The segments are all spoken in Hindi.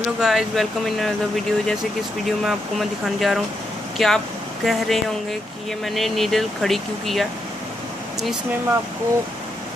Hello guys welcome in another video जैसे कि इस वीडियो में आपको मैं दिखाने जा रहा हूँ कि आप कह रहे होंगे कि ये मैंने नीडल खड़ी क्यों किया इसमें मैं आपको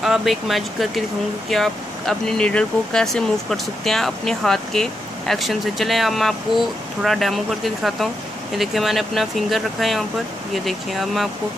अब एक मैजिक करके दिखाऊँगी कि आप अपनी नीडल को कैसे मूव कर सकते हैं अपने हाथ के एक्शन से। चलें, अब मैं आपको थोड़ा डेमो करके दिखाता हूँ। ये देखिए, मैंने अपना फिंगर रखा है यहाँ पर। ये देखिए, अब मैं आपको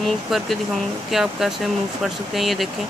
मूव करके दिखाऊँगा कि आप कैसे मूव कर सकते हैं। ये देखें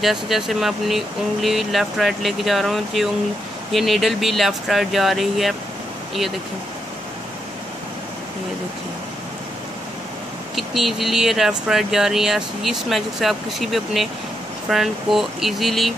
जैसे जैसे मैं अपनी उंगली लेफ़्ट राइट लेके जा रहा हूँ ये उंगली ये नीडल भी लेफ़्ट राइट जा रही है। ये देखें। ये देखिए कितनी इजीली ये लेफ़्ट राइट जा रही है। इस मैजिक से आप किसी भी अपने फ्रेंड को इजीली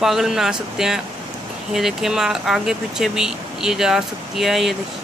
पागल बना सकते हैं। ये देखिए मैं आगे पीछे भी ये जा सकती है। ये देखिए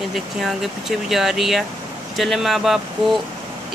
ये देखिए आगे पीछे भी जा रही है। चले, मैं अब आपको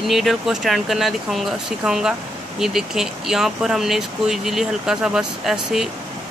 नीडल को स्टैंड करना दिखाऊँगा सिखाऊँगा। ये देखें, यहाँ पर हमने इसको इजीली हल्का सा बस, ऐसे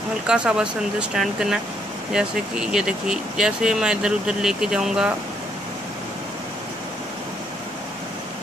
हल्का सा बस अंदर स्टैंड करना है। जैसे कि ये देखिए, जैसे मैं इधर उधर लेके जाऊँगा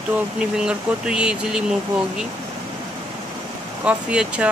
तो अपनी फिंगर को तो ये इजीली मूव होगी। काफ़ी अच्छा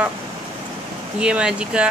ये मैजिक है।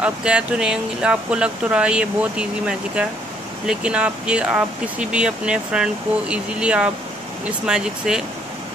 आप कह तो नहीं आपको लग तो रहा है ये बहुत इजी मैजिक है, लेकिन आप ये, आप किसी भी अपने फ्रेंड को इजीली आप इस मैजिक से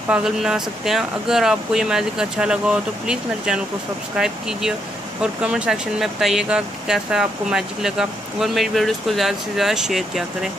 पागल बना सकते हैं। अगर आपको ये मैजिक अच्छा लगा हो तो प्लीज़ मेरे चैनल को सब्सक्राइब कीजिए और कमेंट सेक्शन में बताइएगा कि कैसा आपको मैजिक लगा और मेरी वीडियोज़ को ज़्यादा से ज़्यादा शेयर किया करें।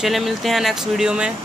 चले मिलते हैं नेक्स्ट वीडियो में।